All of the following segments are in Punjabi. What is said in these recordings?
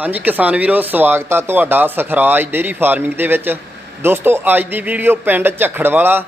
ਹਾਂਜੀ ਕਿਸਾਨ ਵੀਰੋ, ਸਵਾਗਤ ਆ ਤੁਹਾਡਾ ਸਖਰਾਜ ਡੇਰੀ ਫਾਰਮਿੰਗ ਦੇ ਵਿੱਚ। ਦੋਸਤੋ, ਅੱਜ ਦੀ ਵੀਡੀਓ ਪਿੰਡ ਝੱਖੜ ਵਾਲਾ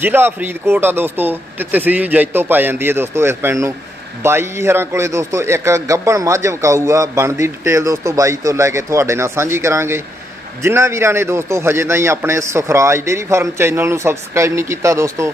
ਜ਼ਿਲ੍ਹਾ ਫਰੀਦਕੋਟ ਆ ਦੋਸਤੋ, ਤੇ ਤਹਿਸੀਲ ਜੈਤੋ ਪਾ ਜਾਂਦੀ ਹੈ ਦੋਸਤੋ ਇਸ ਪਿੰਡ ਨੂੰ। ਬਾਈ ਜੀ ਹਰਾਂ ਕੋਲੇ ਦੋਸਤੋ, ਇੱਕ ਗੱਬਣ ਮੱਝ ਵਿਕਾਊ ਆ ਬਣਦੀ ਡਿਟੇਲ ਦੋਸਤੋ ਬਾਈ ਤੋਂ ਲੈ ਕੇ ਤੁਹਾਡੇ ਨਾਲ ਸਾਂਝੀ ਕਰਾਂਗੇ। ਜਿਨ੍ਹਾਂ ਵੀਰਾਂ ਨੇ ਦੋਸਤੋ ਹਜੇ ਤਾਈਂ ਆਪਣੇ ਸੁਖਰਾਜ ਡੇਰੀ ਫਾਰਮ ਚੈਨਲ ਨੂੰ ਸਬਸਕ੍ਰਾਈਬ ਨਹੀਂ ਕੀਤਾ ਦੋਸਤੋ,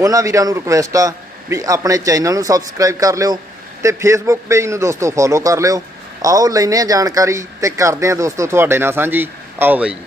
ਉਹਨਾਂ ਵੀਰਾਂ ਨੂੰ ਰਿਕੁਐਸਟ ਆ ਵੀ ਆਪਣੇ ਚੈਨਲ ਨੂੰ ਸਬਸਕ੍ਰਾਈਬ ਕਰ ਲਿਓ ਤੇ ਫੇਸਬੁੱਕ ਪੇਜ ਨੂੰ ਦੋਸਤੋ ਫੋਲੋ ਕਰ ਲਿਓ। ਆਓ ਲੈਨੇ ਆ ਜਾਣਕਾਰੀ ਤੇ ਕਰਦੇ ਆ ਦੋਸਤੋ ਤੁਹਾਡੇ ਨਾਲ ਸਾਂਝੀ। ਆਓ ਬਾਈ ਜੀ।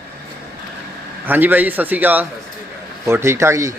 ਹਾਂਜੀ ਬਾਈ ਜੀ, ਸਤਿ ਸ਼੍ਰੀ ਅਕਾਲ ਹੋਰ ਠੀਕ ਠਾਕ ਜੀ?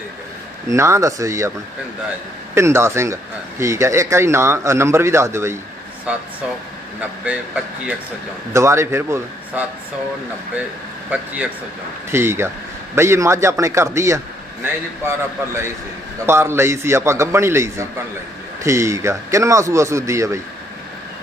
ਨਾਂ ਦੱਸੋ ਜੀ ਆਪਣਾ। ਪਿੰਦਾ ਹੈ ਪਿੰਦਾ ਸਿੰਘ। ਠੀਕ ਹੈ ਇੱਕ ਵਾਰੀ ਨਾਂ ਨੰਬਰ ਵੀ ਦੱਸ ਦਿਓ ਬਾਈ 790 25154 ਦੁਬਾਰੇ ਫਿਰ ਬੋਲ। 790 25154 ਠੀਕ ਆ। ਬਾਈ ਇਹ ਮੱਝ ਆਪਣੇ ਘਰ ਦੀ ਆ? ਨਹੀਂ ਜੀ ਪਰ ਆਪਾਂ ਲਈ ਸੀ। ਪਰ ਲਈ ਸੀ ਆਪਾਂ ਗੱਬਣ ਹੀ ਲਈ ਸੀ। ਗੱਪਣ ਲਈ ਠੀਕ ਆ। ਕਿੰਨਵਾਂ ਸੂਆ ਸੂਦੀ ਆ ਬਾਈ?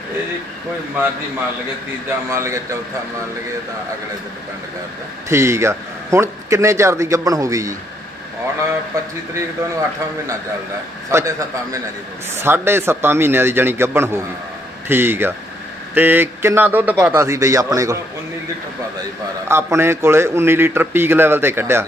ਇਹ ਜੀ ਕੋਈ ਮਾਰਦੀ ਮਾਰ ਲਗੇ ਤੀਜਾ ਮਾਰ ਲਗੇ ਚੌਥਾ ਮਾਰ ਲਗੇ ਤਾਂ ਅਗਲੇ ਤੇ ਡਿਪੈਂਡ ਕਰਦਾ। ਠੀਕ ਆ। ਹੁਣ ਕਿੰਨੇ ਚਿਰ ਦੀ ਗੱਬਣ ਹੋ ਗਈ ਜੀ? ਹੁਣ 25 ਤਰੀਕ ਤੋਂ ਨੂੰ 8ਵਾਂ ਮਹੀਨਾ ਚੱਲਦਾ ਸਾਢੇ 7 ਮਹੀਨੇ ਦੀ ਹੋ ਗਈ। ਸਾਢੇ ਸੱਤਾਂ ਮਹੀਨਿਆਂ ਦੀ ਜਣੀ ਗੱਬਣ ਹੋ ਗਈ। ਠੀਕ ਆ। ਤੇ ਕਿੰਨਾ ਦੁੱਧ ਪਾਤਾ ਸੀ ਬਈ ਆਪਣੇ ਕੋਲ? 19 ਲੀਟਰ ਪਾਦਾ ਜੀ ਬਾਰਾ। ਆਪਣੇ ਕੋਲੇ 19 ਲੀਟਰ ਪੀਕ ਲੈਵਲ ਤੇ ਕੱਢਿਆ।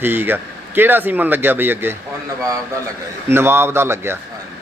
ਠੀਕ ਆ। ਕਿਹੜਾ ਸੀਮਨ ਲੱਗਿਆ ਬਈ ਅੱਗੇ? ਨਵਾਬ ਦਾ ਲੱਗਾ ਜੀ। ਨਵਾਬ ਦਾ ਲੱਗਿਆ।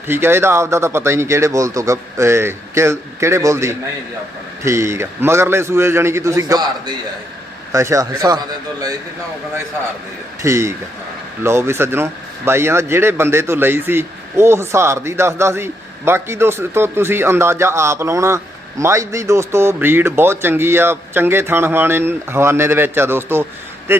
ਠੀਕ ਆ ਇਹਦਾ ਆਪਦਾ ਤਾਂ ਪਤਾ ਹੀ ਨਹੀਂ ਕਿਹੜੇ ਬੋਲ ਤੋਂ ਗੱਭ- ਇਹ, ਕਿ- ਕਿਹੜੇ ਬੋਲ ਦੀ? ਨਹੀਂ ਜੀ ਆਪਾਂ ਨੇ। ਠੀਕ ਆ ਮਗਰਲੇ ਸੂਏ ਜਾਨੀ ਕਿ ਤੁਸੀਂ ਗੱਭ- ਹਾਰਦੇ ਹੀ ਆ ਇਹ। ਅੱਛਾ ਜਿਹੜਾ ਹਿੱਸਾ ਬੰਦੇ ਤੋਂ ਲਈ ਸੀ ਨਾ ਉਹ ਕਹਿੰਦਾ ਆ। ਠੀਕ ਆ ਹਾਂ। ਲਓ ਵੀ ਸੱਜਣੋ ਬਾਈਆਂ ਦਾ ਜਿਹੜੇ ਬੰਦੇ ਤੋਂ ਲਈ ਸੀ ਉਹ ਹਸਾਰ ਦੀ ਦੱਸਦਾ ਸੀ। ਬਾਕੀ ਦੋਸਤੋ ਤੁਸੀਂ ਅੰਦਾਜ਼ਾ ਆਪ ਲਾਉਣਾ। ਮੱਝ ਦੀ ਦੋਸਤੋ ਬਰੀਡ ਬਹੁਤ ਚੰਗੀ ਆ। ਚੰਗੇ ਥਣ ਹਵਾਨੇ ਹਵਾਨੇ ਦੇ ਵਿੱਚ ਆ ਦੋਸਤੋ। ਤੇ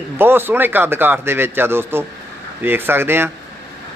ਬਹੁਤ ਸੋਹਣੇ ਕੱਦ ਕਾਠ ਦੇ ਵਿੱਚ ਆ ਦੋਸਤੋ। ਵੇਖ ਸਕਦੇ ਆ।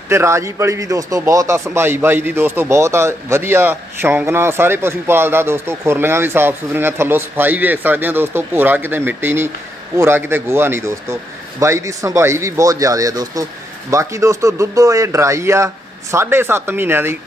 ਤੇ ਰਾਜੀ ਪਲੀ ਵੀ ਦੋਸਤੋ ਬਹੁਤ ਆ, ਸੰਭਾਈ ਬਾਈ ਦੀ ਦੋਸਤੋ ਬਹੁਤ ਆ, ਵਧੀਆ, ਸ਼ੌਂਕ ਨਾਲ ਸਾਰੇ ਪਸ਼ੂ ਪਾਲਦਾ ਦੋਸਤੋ, ਖੁਰਲੀਆਂ ਵੀ ਸਾਫ਼ ਸੁਥਰੀਆਂ, ਥੱਲੋਂ ਸਫ਼ਾਈ ਵੇਖ ਸਕਦੇ ਆ ਦੋਸਤੋ, ਭੋਰਾ ਕਿਤੇ ਮਿੱਟੀ ਨਹੀਂ, ਭੋਰਾ ਕਿਤੇ ਗੋਹਾ ਨਹੀਂ ਦੋਸਤੋ। ਬਾਈ ਦੀ ਸੰਭਾਈ ਵੀ ਬਹੁਤ ਜ਼ਿਆਦਾ ਆ ਦੋਸਤੋ। ਬਾਕੀ ਦੋਸਤੋ, ਦੁੱਧੋ ਇਹ ਡਰਾਈ ਆ 7.5 ਮਹੀਨਿਆਂ ਦੀ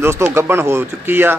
ਦੋਸਤੋ ਗੱਭਣ ਹੋ ਚੁੱਕੀ ਆ।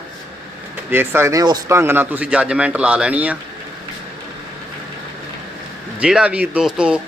ਦੇਖ ਸਕਦੇ ਹੋ ਉਸ ਢੰਗ ਨਾਲ ਤੁਸੀਂ ਜੱਜਮੈਂਟ ਲਾ ਲੈਣੀ ਆ। ਜਿਹੜਾ ਵੀ ਦੋਸਤੋ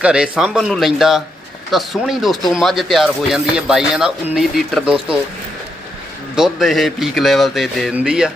ਘਰੇ ਸਾਂਭਣ ਨੂੰ ਲੈਂਦਾ ਤਾਂ ਸੋਹਣੀ ਦੋਸਤੋ ਮੱਝ ਤਿਆਰ ਹੋ ਜਾਂਦੀ ਹੈ। ਬਾਈਆਂ ਦਾ 19 ਲੀਟਰ ਦੋਸਤੋ ਦੁੱਧ ਇਹ ਪੀਕ ਲੈਵਲ ਤੇ ਦੇ ਦਿੰਦੀ ਆ।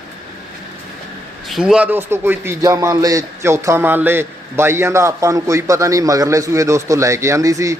ਸੂਆ ਦੋਸਤੋ ਕੋਈ ਤੀਜਾ ਮੰਨ ਲਏ ਚੌਥਾ ਮੰਨ ਲਏ ਬਾਈਆਂ ਦਾ ਆਪਾਂ ਨੂੰ ਕੋਈ ਪਤਾ ਨਹੀਂ, ਮਗਰਲੇ ਸੂਏ ਦੋਸਤੋ ਲੈ ਕੇ ਆਂਦੀ ਸੀ।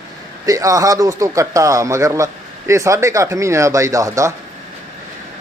ਤੇ ਆਹਾ ਦੋਸਤੋ ਕੱਟਾ ਮਗਰਲਾ, ਇਹ 8.5 ਮਹੀਨੇ ਦਾ ਬਾਈ ਦੱਸਦਾ।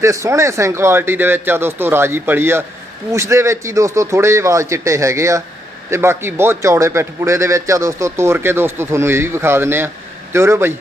ਤੇ ਸੋਹਣੇ ਸਿੰਘ ਕੁਆਲਿਟੀ ਦੇ ਵਿੱਚ ਆ ਦੋਸਤੋ ਰਾਜੀ ਪਲੀ ਆ। ਪੂਛ ਦੇ ਵਿੱਚ ਹੀ ਦੋਸਤੋ ਥੋੜੇ ਜਿਹੇ ਵਾਲ ਚਿੱਟੇ ਹੈਗੇ ਆ। ਤੇ ਬਾਕੀ ਬਹੁਤ ਚੌੜੇ ਪਿੱਠ ਪੁੜੇ ਦੇ ਵਿੱਚ ਆ ਦੋਸਤੋ ਤੋੜ ਕੇ ਦੋਸਤੋ ਤੁਹਾਨੂੰ ਇਹ ਵੀ ਵਿਖਾ ਦਿੰਨੇ ਆ। ਤੇ ਬਾਈ।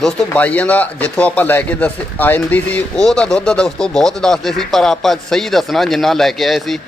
ਦੋਸਤੋ, ਬਾਈਆਂ ਦਾ ਜਿੱਥੋਂ ਆਪਾਂ ਲੈ ਕੇ ਦੱਸ ਆਂਦੀ ਸੀ, ਉਹ ਤਾਂ ਦੁੱਧ ਦੋਸਤੋ ਬਹੁਤ ਦੱਸਦੇ ਸੀ, ਪਰ ਆਪਾਂ ਸਹੀ ਦੱਸਣਾ ਜਿੰਨਾ ਲੈ ਕੇ ਆਏ ਸੀ।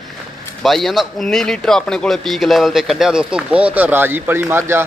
ਬਾਈਆਂ ਦਾ 19 ਲੀਟਰ ਆਪਣੇ ਕੋਲੇ ਪੀਕ ਲੈਵਲ ਤੇ ਕੱਢਿਆ ਦੋਸਤੋ, ਬਹੁਤ ਰਾਜੀ ਪਲੀ ਮੱਝ ਆ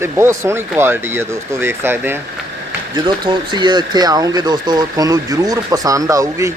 ਤੇ ਬਹੁਤ ਸੋਹਣੀ ਕੁਆਲਿਟੀ ਆ ਦੋਸਤੋ, ਵੇਖ ਸਕਦੇ ਆ। ਜਦੋਂ ਤੁਸੀਂ ਇੱਥੇ ਆਓਗੇ ਦੋਸਤੋ, ਤੁਹਾਨੂੰ ਜ਼ਰੂਰ ਪਸੰਦ ਆਊਗੀ।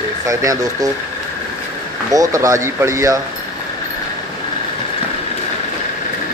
ਦੇਖ ਸਕਦੇ ਆ ਦੋਸਤੋ ਬਹੁਤ ਰਾਜੀ ਪਲੀ ਆ।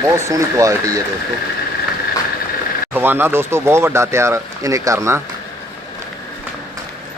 ਬਹੁਤ ਸੋਹਣੀ ਕੁਆਲਿਟੀ ਹੈ ਦੋਸਤੋ। ਖਵਾਨਾ ਦੋਸਤੋ ਬਹੁਤ ਵੱਡਾ ਤਿਆਰ ਇਹਨੇ ਕਰਨਾ।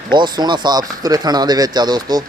ਬਹੁਤ ਸੋਹਣਾ ਸਾਫ਼ ਸੁਥਰੇ ਥਣਾ ਦੇ ਵਿੱਚ ਆ ਦੋਸਤੋ।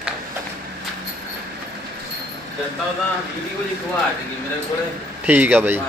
ਠੀਕ ਆ ਬਾਈ।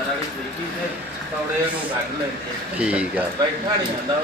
ਠੀਕ ਆ। ਜਾਂਦਾ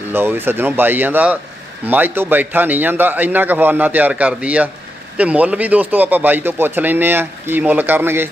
ਲਓ ਵੀ ਸੱਜਣੋ ਬਾਈਆਂ ਦਾ ਮੱਝ ਤੋਂ ਬੈਠਾ ਨਹੀਂ ਜਾਂਦਾ ਇੰਨਾ ਕਫਾਨਾ ਤਿਆਰ ਕਰਦੀ ਆ। ਤੇ ਮੁੱਲ ਵੀ ਦੋਸਤੋ ਆਪਾਂ ਬਾਈ ਤੋਂ ਪੁੱਛ ਲੈਨੇ ਆ ਕੀ ਮੁੱਲ ਕਰਨਗੇ।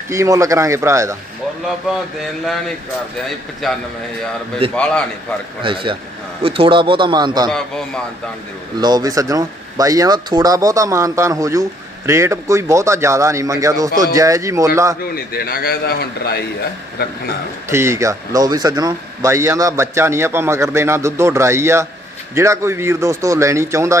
ਕੀ ਮੁੱਲ ਕਰਾਂਗੇ ਭਰਾ ਇਹਦਾ? ਮੁੱਲ ਆਪਾਂ ਦੇਣ ਲੈਣ ਹੀ ਕਰਦੇ ਆ ਜੀ 95000 ਰੁਪਏ ਬਾਹਲਾ ਨਹੀਂ ਫ਼ਰਕ ਹੋਣਾ ਅੱਛਾ। ਕੋਈ ਥੋੜਾ ਬਹੁਤਾ ਮਾਨਤਾਨ ਥੋੜਾ ਬਹੁਤ ਮਾਨਤਾਨ ਜ਼ਰੂਰ। ਲਓ ਵੀ ਸੱਜਣੋ ਬਾਈਆਂ ਦਾ ਥੋੜਾ ਬਹੁਤਾ ਮਾਨਤਾਨ ਹੋ ਜੂ ਰੇਟ ਕੋਈ ਬਹੁਤਾ ਜ਼ਿਆਦਾ ਨਹੀਂ ਮੰਗਿਆ ਦੋਸਤੋ ਜਾਇਜ਼ ਹੀ ਮੁੱਲ ਨਹੀਂ ਦੇਣਾਗਾ ਇਹਦਾ ਹੁਣ ਡਰਾਈ ਆ ਰੱਖਣਾ। ਠੀਕ ਆ। ਲਓ ਵੀ ਸੱਜਣੋ ਬਾਈਆਂ ਦਾ ਬੱਚਾ ਨਹੀਂ ਆਪਾਂ ਮਗਰ ਦੇਣਾ ਦੁੱਧੋ ਡਰਾਈ ਆ। ਜਿਹੜਾ ਕੋਈ ਵੀਰ ਦੋਸਤੋ ਲੈਣੀ ਚਾਹੁੰਦਾ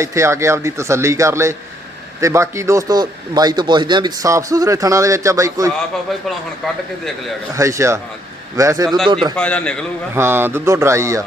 ਇੱਥੇ ਆ ਕੇ ਆਪਦੀ ਤਸੱਲੀ ਕਰ ਲੇ। ਤੇ ਬਾਕੀ ਦੋਸਤੋ ਬਾਈ ਤੋਂ ਪੁੱਛਦੇ ਆ ਵੀ ਸਾਫ਼ ਸੁਥਰੇ ਥਣਾ ਦੇ ਵਿੱਚ ਆ ਬਾਈ ਕੋਈ? ਆਪ ਆ ਬਾਈ ਭਲਾ ਹੁਣ ਕੱਢ ਕੇ ਦੇਖ ਲਿਆ ਅੱਛਾ। ਵੈਸੇ ਦੁੱਧੋ ਡਰ- ਨਿਕਲੂਗਾ। ਹਾਂ ਦੁੱਧੋ ਡਰਾਈ ਆ।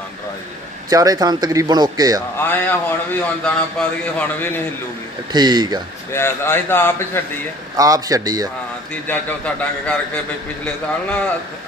ਚਾਰੇ ਥਣ ਤਕਰੀਬਨ ਓਕੇ ਆ। ਆਏ ਆ ਹੁਣ ਵੀ ਹੁਣ ਦਾਣਾ ਪਾ ਦਈਏ ਹੁਣ ਵੀ ਨਹੀਂ ਹਿੱਲੂਗੀ। ਠੀਕ ਆ। ਤੇ ਅਸੀਂ ਤਾਂ ਆਪ ਹੀ ਛੱਡੀ ਆ। ਆਪ ਛੱਡੀ ਆ। ਹਾਂ ਤੀਜਾ ਚੌਥਾ ਡੰਗ ਕਰਕੇ ਵੀ ਪਿਛਲੇ ਸਾਲ ਨਾ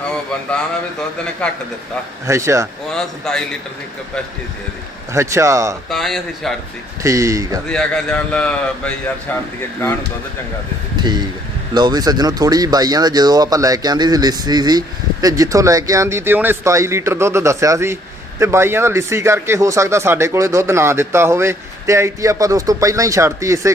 ਉਹ ਬੰਦਾ ਨਾ ਵੀ ਦੁੱਧ ਨੇ ਘੱਟ ਦਿੱਤਾ। ਅੱਛਾ। ਉਹਨਾਂ 27 ਲੀਟਰ ਦੀ ਕਪੈਸਿਟੀ ਸੀ ਇਹਦੀ। ਅੱਛਾ। ਤਾਂ ਹੀ ਅਸੀਂ ਛੱਡਤੀ। ਠੀਕ ਆ। ਅਸੀਂ ਆਖਿਆ ਚੱਲ ਬਈ ਯਾਰ ਛੱਡ ਦਈਏ ਗਾਂ ਨੂੰ ਦੁੱਧ ਚੰਗਾ ਦੇ ਦੇ। ਠੀਕ ਆ। ਲਓ ਵੀ ਸੱਜਣੋ ਥੋੜੀ ਬਾਈਆਂ ਦਾ ਜਦੋਂ ਆਪਾਂ ਲੈ ਕੇ ਆਂਦੀ ਸੀ ਲਿੱਸੀ ਸੀ ਤੇ ਜਿੱਥੋਂ ਲੈ ਕੇ ਆਂਦੀ ਤੇ ਉਹਨੇ 27 ਲੀਟਰ ਦੁੱਧ ਦੱਸਿਆ ਸੀ। ਤੇ ਬਾਈਆਂ ਦਾ ਲਿੱਸੀ ਕਰਕੇ ਹੋ ਸਕਦਾ ਸਾਡੇ ਕੋਲੇ ਦੁੱਧ ਨਾ ਦਿੱਤਾ ਹੋਵੇ ਤੇ ਆਈਟੀ ਆਪਾਂ ਦੋਸਤੋ ਪਹਿਲਾਂ ਹੀ ਛੱਡਤੀ ਇਸੇ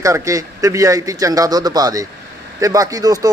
ਕਰਕੇ ਤੇ ਵੀ ਆਈਟੀ ਚੰਗਾ ਦੁੱਧ ਪਾ ਦੇ। ਤੇ ਬਾਕੀ ਦੋਸਤੋ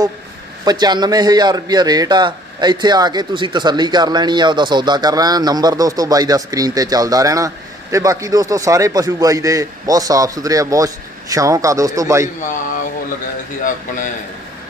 95000 ਰੁਪਿਆ ਰੇਟ ਆ, ਇੱਥੇ ਆ ਕੇ ਤੁਸੀਂ ਤਸੱਲੀ ਕਰ ਲੈਣੀ ਆ ਉਹਦਾ ਸੌਦਾ ਕਰ ਲੈਣਾ, ਨੰਬਰ ਦੋਸਤੋ ਬਾਈ ਦਾ ਸਕਰੀਨ ਤੇ ਚੱਲਦਾ ਰਹਿਣਾ। ਤੇ ਬਾਕੀ ਦੋਸਤੋ ਸਾਰੇ ਪਸ਼ੂ ਬਾਈ ਦੇ ਬਹੁਤ ਸਾਫ਼ ਸੁਥਰੇ ਆ, ਬਹੁਤ ਸ਼ੌਂਕ ਆ ਦੋਸਤੋ ਬਾਈ। ਉਹ ਲਗਾਏ ਸੀ ਆਪਣੇ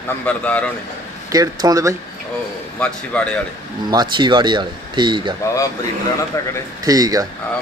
ਨੰਬਰਦਾਰ ਹੋਣੇ। ਕਿੱਥੋਂ ਦੇ ਬਾਈ? ਉਹ ਮਾਛੀਵਾੜੇ ਵਾਲੇ। ਮਾਛੀਵਾੜੀ ਵਾਲੇ ਠੀਕ ਆ। ਬਾਵਾ ਬਰੀਡਰ ਆ ਨਾ ਤਕੜੇ। ਠੀਕ ਆ। ਆ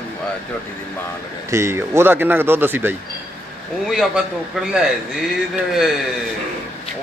ਝੋਟੀ ਦੀ ਮਾਂ ਲਗਾਏ ਠੀਕ ਆ। ਉਹਦਾ ਕਿੰਨਾ ਕੁ ਦੁੱਧ ਸੀ ਬਾਈ? ਉਹ ਵੀ ਆਪਾਂ ਤੋਕੜ ਲਿਆਏ ਸੀ ਤੇ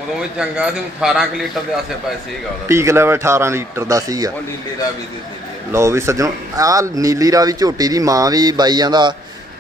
ਉਦੋਂ ਵੀ ਚੰਗਾ ਸੀ 18 ਕੁ ਲੀਟਰ ਦੇ ਆਸੇ ਪਾਸੇ ਸੀਗਾ ਉਹਦਾ। ਪੀਕ ਲੈਵਲ 18 ਲੀਟਰ ਦਾ ਸੀਗਾ। ਉਹ ਨੀਲੀ ਦਾ ਵੀ ਦੀ ਸੀ। ਲਓ ਵੀ ਸੱਜਣੋ ਆ ਨੀਲੀ ਰਾਵੀ ਝੋਟੀ ਦੀ ਮਾਂ ਵੀ ਬਾਈਆਂ ਦਾ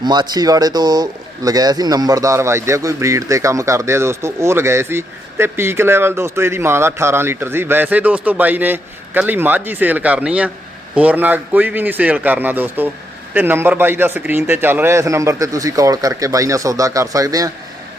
ਮਾਛੀਵਾੜੇ ਤੋਂ ਲਗਾਇਆ ਸੀ, ਨੰਬਰਦਾਰ ਵੱਜਦੇ ਆ, ਕੋਈ ਬਰੀਡ ਤੇ ਕੰਮ ਕਰਦੇ ਆ ਦੋਸਤੋ, ਉਹ ਲਗਾਏ ਸੀ। ਤੇ ਪੀਕ ਲੈਵਲ ਦੋਸਤੋ, ਇਹਦੀ ਮਾਂ ਦਾ 18 ਲੀਟਰ ਸੀ। ਵੈਸੇ ਦੋਸਤੋ ਬਾਈ ਨੇ ਕੱਲੀ ਮੱਝ ਹੀ ਸੇਲ ਕਰਨੀ ਆ। ਹੋਰ ਨਾ ਕੋਈ ਵੀ ਨਹੀਂ ਸੇਲ ਕਰਨਾ ਦੋਸਤੋ। ਤੇ ਨੰਬਰ ਬਾਈ ਦਾ ਸਕਰੀਨ ਤੇ ਚੱਲ ਰਿਹਾ, ਇਸ ਨੰਬਰ ਤੇ ਤੁਸੀਂ ਕਾਲ ਕਰਕੇ ਬਾਈ ਨਾਲ ਸੌਦਾ ਕਰ ਸਕਦੇ ਆ।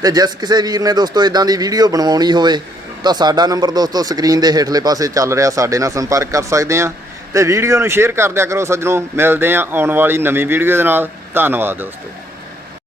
ਤੇ ਜਿਸ ਕਿਸੇ ਵੀਰ ਨੇ ਦੋਸਤੋ ਇਦਾਂ ਦੀ ਵੀਡੀਓ ਬਣਵਾਉਣੀ ਹੋਵੇ, ਤਾਂ ਸਾਡਾ ਨੰਬਰ ਦੋਸਤੋ ਸਕਰੀਨ ਦੇ ਹੇਠਲੇ ਪਾਸੇ ਚੱਲ ਰਿਹਾ, ਸਾਡੇ ਨਾਲ ਸੰਪਰਕ ਕਰ ਸਕਦੇ ਆ। ਤੇ ਵੀਡੀਓ ਨੂੰ ਸ਼ੇਅਰ ਕਰ ਦਿਆ ਕਰੋ ਸੱਜਣੋ। ਮਿਲਦੇ ਆ ਆਉਣ ਵਾਲੀ ਨਵੀਂ ਵੀਡੀਓ ਦੇ ਨਾਲ। ਧੰਨਵਾਦ ਦੋਸਤੋ।